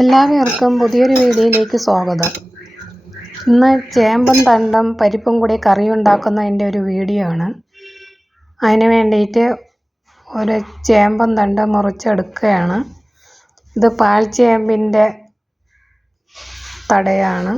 എല്ലാവർക്കും പുതിയൊരു വീഡിയോയിലേക്ക് സ്വാഗതം. ഇന്ന് ചേമ്പും തണ്ടും പരിപ്പും കൂടി കറി ഉണ്ടാക്കുന്നതിന്റെ ഒരു വീഡിയോ ആണ്. അതിന് വേണ്ടിയിട്ട് ഒരു ചേമ്പും തണ്ടും മുറിച്ചെടുക്കുകയാണ്. ഇത് പാൽ ചേമ്പിന്റെ തടയാണ്.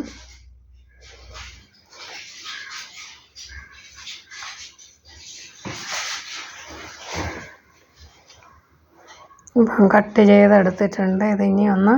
കട്ട് ചെയ്തെടുത്തിട്ടുണ്ട്. ഇതിനി ഒന്ന്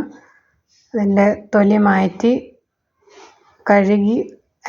ഇതിന്റെ തൊലി മാറ്റി കഴുകി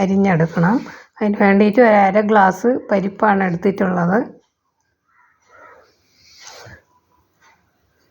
അരിഞ്ഞെടുക്കണം. അതിന് വേണ്ടിയിട്ട് ഒരു അര ഗ്ലാസ് പരിപ്പാണ് എടുത്തിട്ടുള്ളത്.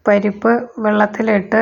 പരിപ്പ് വെള്ളത്തിലിട്ട്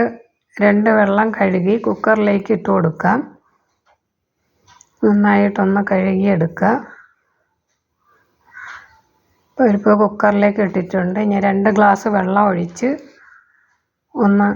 രണ്ട് വെള്ളം കഴുകി കുക്കറിലേക്ക് ഇട്ട് കൊടുക്കാം. നന്നായിട്ടൊന്ന് കഴുകിയെടുക്കുക. പരിപ്പ് കുക്കറിലേക്ക് ഇട്ടിട്ടുണ്ട്. ഇനി രണ്ട് ഗ്ലാസ് വെള്ളം ഒഴിച്ച് ഒന്ന്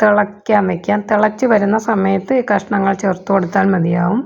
തിളയ്ക്കാൻ വയ്ക്കാം തിളച്ച് വരുന്ന സമയത്ത് ഈ കഷ്ണങ്ങൾ ചേർത്ത് കൊടുത്താൽ മതിയാവും.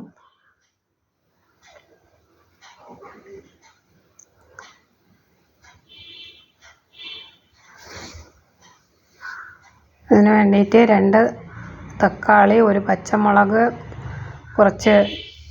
ഇതിന് വേണ്ടിയിട്ട് രണ്ട് തക്കാളി ഒരു പച്ചമുളക് കുറച്ച്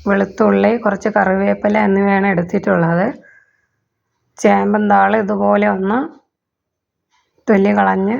വെളുത്തുള്ളി കുറച്ച് കറിവേപ്പില എന്നിവയാണ് എടുത്തിട്ടുള്ളത്. ചേമ്പന്താൾ താൾ ഇതുപോലെ ഒന്ന് തൊലി കളഞ്ഞ്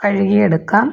കഴുകിയെടുക്കാം.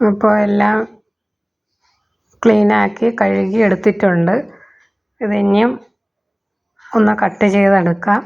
ഇപ്പോൾ എല്ലാം ക്ലീനാക്കി കഴുകി എടുത്തിട്ടുണ്ട് ഇതിനിയും ഒന്ന് കട്ട് ചെയ്തെടുക്കാം.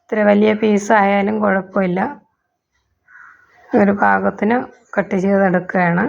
ഇത്ര വലിയ പീസായാലും കുഴപ്പമില്ല. ഒരു ഭാഗത്തിന് കട്ട് ചെയ്തെടുക്കുകയാണ്.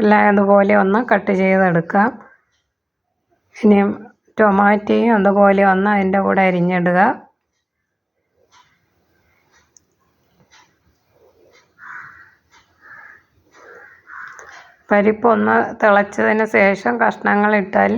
എല്ലാം അതുപോലെ ഒന്ന് കട്ട് ചെയ്തെടുക്കാം. ഇനിയും ടൊമാറ്റോയും അതുപോലെ ഒന്ന് അതിന്റെ കൂടെ അരിഞ്ഞിടുക. പരിപ്പ് ഒന്ന് തിളച്ചതിന് ശേഷം കഷ്ണങ്ങൾ ഇട്ടാൽ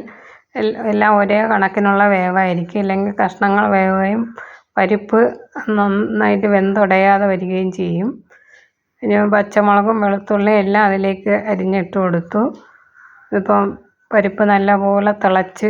എല്ലാം ഒരേ കണക്കിനുള്ള വേവായിരിക്കും. ഇല്ലെങ്കിൽ കഷ്ണങ്ങൾ വേവുകയും പരിപ്പ് നന്നായിട്ട് വെന്തുടയാതെ വരികയും ചെയ്യും. ഇനി പച്ചമുളകും വെളുത്തുള്ളിയും എല്ലാം അതിലേക്ക് അരിഞ്ഞിട്ട് കൊടുത്തു. ഇപ്പം പരിപ്പ് നല്ലപോലെ തിളച്ച്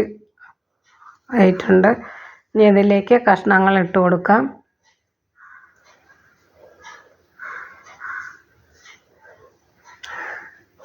ആയിട്ടുണ്ട്. ഇനി ഇതിലേക്ക് കഷ്ണങ്ങൾ ഇട്ട് കൊടുക്കാം.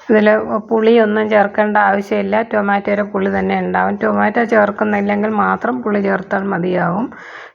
ഇതിൽ പുളിയൊന്നും ചേർക്കേണ്ട ആവശ്യമില്ല. ടൊമാറ്റോയുടെ പുളി തന്നെ ഉണ്ടാവും. ടൊമാറ്റോ ചേർക്കുന്നില്ലെങ്കിൽ മാത്രം പുളി ചേർത്താൽ മതിയാവും.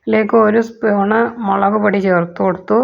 ഇതിലേക്ക് ഒരു സ്പൂണ് മുളക് പൊടി ചേർത്ത് കൊടുത്തു.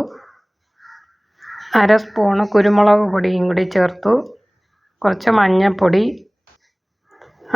അര സ്പൂണ് കുരുമുളക് പൊടിയും കൂടി ചേർത്തു. കുറച്ച് മഞ്ഞൾപ്പൊടി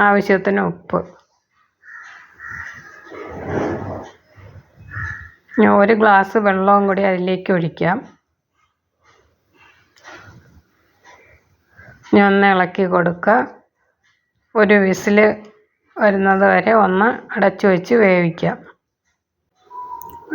ആവശ്യത്തിന് ഉപ്പ്. ഒരു ഗ്ലാസ് വെള്ളവും കൂടി അതിലേക്ക് ഒഴിക്കാം. ഞാൻ ഒന്ന് ഇളക്കി കൊടുക്കുക. ഒരു വിസിൽ വരുന്നത് വരെ ഒന്ന് അടച്ചു വെച്ച് വേവിക്കാം.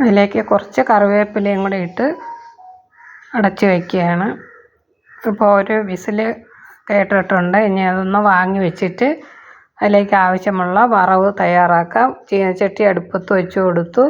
അതിലേക്ക് കുറച്ച് കറിവേപ്പിലയും കൂടി ഇട്ട് അടച്ചു വയ്ക്കുകയാണ് ഇപ്പോൾ ഒരു വിസിൽ കേട്ടിട്ടുണ്ട്. ഇനി അതൊന്ന് വാങ്ങി വെച്ചിട്ട് അതിലേക്ക് ആവശ്യമുള്ള വറവ് തയ്യാറാക്കാം. ചീനച്ചട്ടി അടുപ്പത്ത് വെച്ച് കൊടുത്തു.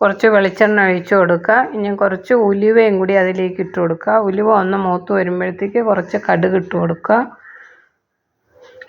കുറച്ച് വെളിച്ചെണ്ണ ഒഴിച്ച് കൊടുക്കുക. ഇനി കുറച്ച് ഉലുവയും കൂടി അതിലേക്ക് ഇട്ട് കൊടുക്കുക. ഉലുവ ഒന്ന് മൂത്ത് വരുമ്പോഴത്തേക്ക് കുറച്ച് കടുക് ഇട്ട് കൊടുക്കുക.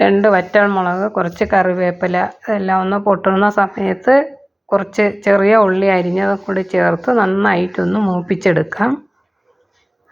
രണ്ട് വറ്റൽമുളക് കുറച്ച് കറിവേപ്പില ഇതെല്ലാം ഒന്ന് പൊട്ടുന്ന സമയത്ത് കുറച്ച് ചെറിയ ഉള്ളി അരിഞ്ഞത് കൂടി ചേർത്ത് നന്നായിട്ടൊന്ന് മൂപ്പിച്ചെടുക്കാം.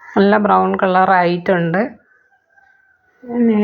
നല്ല ബ്രൗൺ കളറായിട്ടുണ്ട് പിന്നെ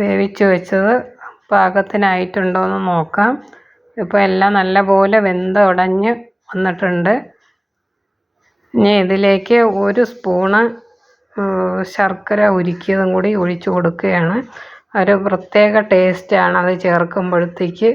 വേവിച്ച് വെച്ചത് പാകത്തിനായിട്ടുണ്ടോ എന്ന് നോക്കാം. ഇപ്പോൾ എല്ലാം നല്ല പോലെ വെന്ത് ഉടഞ്ഞ് വന്നിട്ടുണ്ട്. ഇനി ഇതിലേക്ക് ഒരു സ്പൂണ് ശർക്കര ഉരുക്കിയതും കൂടി ഒഴിച്ചു കൊടുക്കുകയാണ്. ഒരു പ്രത്യേക ടേസ്റ്റാണ് അത് ചേർക്കുമ്പോഴത്തേക്ക്.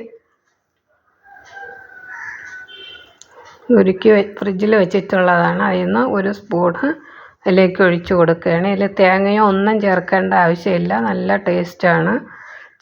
ഉരുക്കി ഫ്രിഡ്ജിൽ വെച്ചിട്ടുള്ളതാണ്. അതിൽ നിന്ന് ഒരു സ്പൂണ് അതിലേക്ക് ഒഴിച്ചു കൊടുക്കുകയാണ്. ഇതിൽ തേങ്ങയോ ഒന്നും ചേർക്കേണ്ട ആവശ്യമില്ല. നല്ല ടേസ്റ്റാണ്.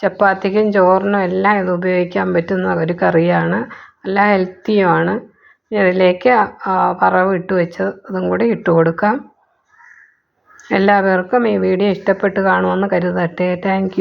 ചപ്പാത്തിക്കും ചോറിനും എല്ലാം ഇത് ഉപയോഗിക്കാൻ പറ്റുന്ന ഒരു കറിയാണ്. നല്ല ഹെൽത്തിയുമാണ്. ഇതിലേക്ക് വറവ് ഇട്ട് വെച്ചതും കൂടി ഇട്ട് കൊടുക്കാം. എല്ലാവർക്കും ഈ വീഡിയോ ഇഷ്ടപ്പെട്ട് കാണുമെന്ന് കരുതട്ടെ. താങ്ക്